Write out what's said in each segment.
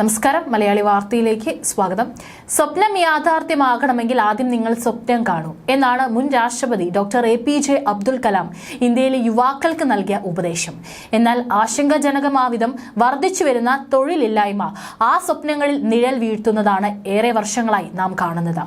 നമസ്കാരം. മലയാളി വാർത്തയിലേക്ക് സ്വാഗതം. സ്വപ്നം യാഥാർത്ഥ്യമാകണമെങ്കിൽ ആദ്യം നിങ്ങൾ സ്വപ്നം കാണൂ എന്നാണ് മുൻ രാഷ്ട്രപതി doctor A P J Abdul Kalam ഇന്ത്യയിലെ യുവാക്കൾക്ക് നൽകിയ ഉപദേശം. എന്നാൽ ആശങ്കാജനകമാവിധം വർദ്ധിച്ചു വരുന്ന തൊഴിലില്ലായ്മ ആ സ്വപ്നങ്ങളിൽ നിഴൽ വീഴ്ത്തുന്നതാണ് ഏറെ വർഷങ്ങളായി നാം കാണുന്നത്.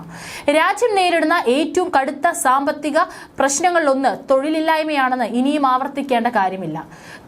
രാജ്യം നേരിടുന്ന ഏറ്റവും കടുത്ത സാമ്പത്തിക പ്രശ്നങ്ങളിലൊന്ന് തൊഴിലില്ലായ്മയാണെന്ന് ഇനിയും ആവർത്തിക്കേണ്ട കാര്യമില്ല.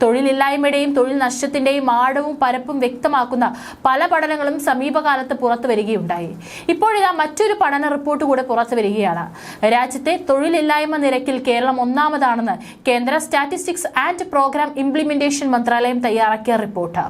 തൊഴിലില്ലായ്മയുടെയും തൊഴിൽ നഷ്ടത്തിന്റെയും ആഴവും പരപ്പും വ്യക്തമാക്കുന്ന പല പഠനങ്ങളും സമീപകാലത്ത് പുറത്തു വരികയുണ്ടായി. ഇപ്പോഴിതാ മറ്റൊരു പഠന റിപ്പോർട്ട് കൂടെ പുറത്തു വരികയാണ്. രാജ്യത്തെ തൊഴിലില്ലായ്മ നിരക്കിൽ കേരളം ഒന്നാമതാണെന്ന് കേന്ദ്ര സ്റ്റാറ്റിസ്റ്റിക്സ് ആൻഡ് പ്രോഗ്രാം ഇംപ്ലിമെന്റേഷൻ മന്ത്രാലയം തയ്യാറാക്കിയ റിപ്പോർട്ട്.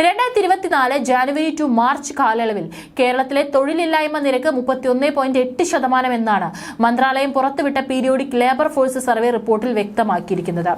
രണ്ടായിരത്തി ഇരുപത്തിനാല് ജാനുവരി ടു മാർച്ച് കാലയളവിൽ കേരളത്തിലെ തൊഴിലില്ലായ്മ നിരക്ക് മുപ്പത്തിയൊന്ന് പോയിന്റ് എട്ട് ശതമാനം എന്നാണ് മന്ത്രാലയം പുറത്തുവിട്ട പീരിയോഡിക് ലേബർ ഫോഴ്സ് സർവേ റിപ്പോർട്ടിൽ വ്യക്തമാക്കിയിരിക്കുന്നത്.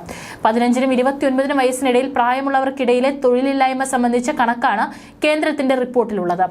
പതിനഞ്ചിനും ഇരുപത്തിയൊൻപതിനും വയസ്സിനിടയിൽ പ്രായമുള്ളവർക്കിടയിലെ തൊഴിലില്ലായ്മ സംബന്ധിച്ച കണക്കാണ് കേന്ദ്രത്തിന്റെ റിപ്പോർട്ടിലുള്ളത്.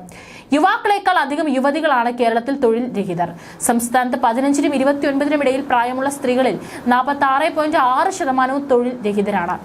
യുവാക്കളെക്കാൾ അധികം യുവതികളാണ് കേരളത്തിൽ തൊഴിൽ രഹിതർ. സംസ്ഥാനത്ത് പതിനഞ്ചിനും ഇരുപത്തിയൊൻപതിനും ഇടയിൽ പ്രായമുള്ള സ്ത്രീകളിൽ നാൽപ്പത്തി ആറ് പോയിന്റ് ആറ് ശതമാനവും തൊഴിൽ രഹിതരാണ്.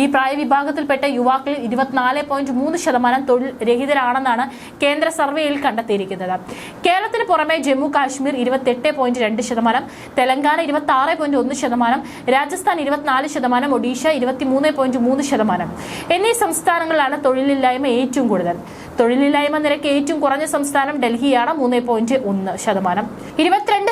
ഈ പ്രായവിഭാഗത്തിൽപ്പെട്ട യുവാക്കളിൽ ഇരുപത്തിനാല് പോയിന്റ് മൂന്ന് ശതമാനം തൊഴിൽ രഹിതരാണെന്നാണ് കേന്ദ്ര സർവേയിൽ കണ്ടെത്തിയിരിക്കുന്നത്. കേരളത്തിന് പുറമെ ജമ്മു കാശ്മീർ ഇരുപത്തെട്ട് പോയിന്റ് രണ്ട് ശതമാനം തെലങ്കാന ഇരുപത്തി ആറ് പോയിന്റ് ഒന്ന് ശതമാനം രാജസ്ഥാൻ ഇരുപത്തിനാല് ശതമാനം ഒഡീഷ ഇരുപത്തിമൂന്ന് പോയിന്റ് മൂന്ന് ശതമാനം. എന്നീ സംസ്ഥാനങ്ങളിലാണ് തൊഴിലില്ലായ്മ ഏറ്റവും കൂടുതൽ. തൊഴിലില്ലായ്മ നിരക്ക് ഏറ്റവും കുറഞ്ഞ സംസ്ഥാനം ഡൽഹിയാണ് മൂന്ന് പോയിന്റ് ഒന്ന് ശതമാനം. ഇരുപത്തിരണ്ട്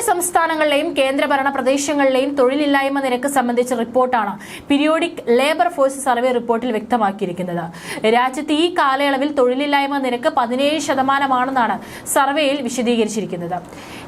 സംസ്ഥാനങ്ങളിലെയും കേന്ദ്രഭരണ പ്രദേശങ്ങളിലെയും തൊഴിലില്ലായ്മ നിരക്ക് സംബന്ധിച്ച റിപ്പോർട്ടാണ് പീരിയോഡിക് ലേബർ ഫോഴ്സ് സർവേ റിപ്പോർട്ടിൽ വ്യക്തമാക്കിയിരിക്കുന്നത്. രാജ്യത്ത് ഈ കാലയളവിൽ തൊഴിലില്ലായ്മ നിരക്ക് പതിനേഴ് ശതമാനമാണെന്നാണ് സർവേയിൽ വിശദീകരിച്ചിരിക്കുന്നത്.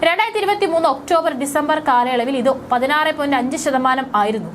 രണ്ടായിരത്തി ഇരുപത്തി മൂന്ന് ഒക്ടോബർ ഡിസംബർ കാലയളവിൽ ഇത് പതിനാറ് പോയിന്റ് അഞ്ച് ശതമാനം ആയിരുന്നു.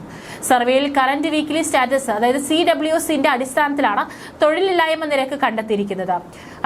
സർവേയിൽ കറന്റ് വീക്കിലി സ്റ്റാറ്റസ് അതായത് സി ഡബ്ല്യു സിന്റെ അടിസ്ഥാനത്തിലാണ് തൊഴിലില്ലായ്മ നിരക്ക് കണ്ടെത്തിയിരിക്കുന്നത്.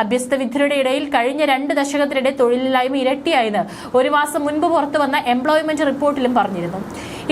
അഭ്യസ്ത വിദ്യരുടെ ഇടയിൽ കഴിഞ്ഞ രണ്ട് ദശകത്തിനിടെ തൊഴിലില്ലായ്മ ഇരട്ടിയായെന്ന് ഒരു മാസം മുൻപ് പുറത്തുവന്ന എംപ്ലോയ്മെന്റ് റിപ്പോർട്ടിലും പറഞ്ഞിരുന്നു.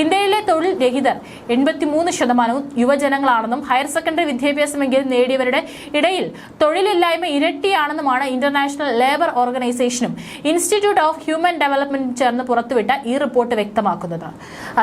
ഇന്ത്യയിലെ തൊഴിൽ രഹിതർ എൺപത്തിമൂന്ന് ശതമാനവും യുവജനങ്ങളാണെന്നും ഹയർ സെക്കൻഡറി വിദ്യാഭ്യാസമെങ്കിലും നേടിയവരുടെ ഇടയിൽ തൊഴിലില്ലായ്മ ഇരട്ടിയാണെന്നുമാണ് ഇന്റർനാഷണൽ ലേബർ ഓർഗനൈസേഷനും ഇൻസ്റ്റിറ്റ്യൂട്ട് ഓഫ് ഹ്യൂമൻ ഡെവലപ്മെന്റ് ചേർന്ന് പുറത്തുവിട്ട ഈ റിപ്പോർട്ട് വ്യക്തമാക്കുന്നത്.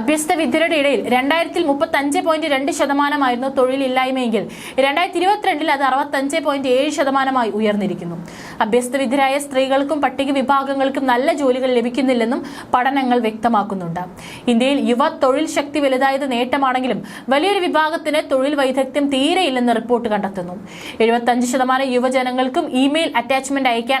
അഭ്യസ്ത വിദ്യരുടെ ഇടയിൽ രണ്ടായിരത്തിൽ മുപ്പത്തി അഞ്ച് പോയിന്റ് രണ്ട് ശതമാനമായിരുന്നു തൊഴിലില്ലായ്മയെങ്കിൽ രണ്ടായിരത്തി ഇരുപത്തിരണ്ടിൽ അത് അറുപത്തഞ്ച് പോയിന്റ് ഏഴ് ശതമാനമായി ഉയർന്നിരിക്കുന്നു. അഭ്യസ്തവിദ്യരായ സ്ത്രീകൾക്കും പട്ടിക വിഭാഗങ്ങൾക്കും നല്ല ജോലികൾ ലഭിക്കുന്നില്ലെന്നും പഠനങ്ങൾ വ്യക്തമാക്കുന്നുണ്ട്. ഇന്ത്യയിൽ യുവ തൊഴിൽ ശക്തി വലുതായത് നേട്ടമാണെങ്കിലും വലിയൊരു വിഭാഗത്തിന് തൊഴിൽ വൈദഗ്ധ്യം തീരെയില്ലെന്ന് റിപ്പോർട്ട് കണ്ടെത്തുന്നു. എഴുപത്തഞ്ച് ശതമാനം യുവജനങ്ങൾക്കും ഇമെയിൽ അറ്റാച്ച്മെന്റ് അയക്കാൻ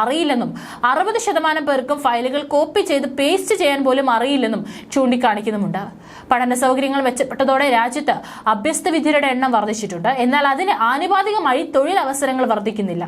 അറിയില്ലെന്നും അറുപത് ശതമാനം പേർക്കും ഫയലുകൾ കോപ്പി ചെയ്ത് പേസ്റ്റ് ചെയ്യാൻ പോലും അറിയില്ലെന്നും ചൂണ്ടിക്കാണിക്കുന്നുമുണ്ട്. പഠന സൗകര്യങ്ങൾ മെച്ചപ്പെട്ടതോടെ രാജ്യത്ത് അഭ്യസ്ത വിദ്യരുടെ എണ്ണം വർദ്ധിച്ചിട്ടുണ്ട്. എന്നാൽ അതിന് ആനുപാതികമായി തൊഴിൽ അവസരങ്ങൾ വർദ്ധിക്കുന്നില്ല.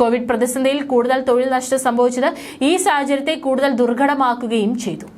കോവിഡ് പ്രതിസന്ധിയിൽ കൂടുതൽ തൊഴിൽ നഷ്ടം സംഭവിച്ചത് ഈ സാഹചര്യത്തെ കൂടുതൽ ദുർഘടമാക്കുകയും ചെയ്തു.